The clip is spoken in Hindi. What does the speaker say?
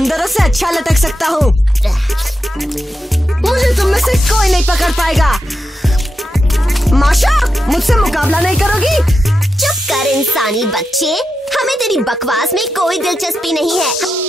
बंदरों से अच्छा लटक सकता हूँ। मुझे तुम में से कोई नहीं पकड़ पाएगा। माशा, मुझसे मुकाबला नहीं करोगी। चुप कर, इंसानी बच्चे। हमें तेरी बकवास में कोई दिलचस्पी नहीं है।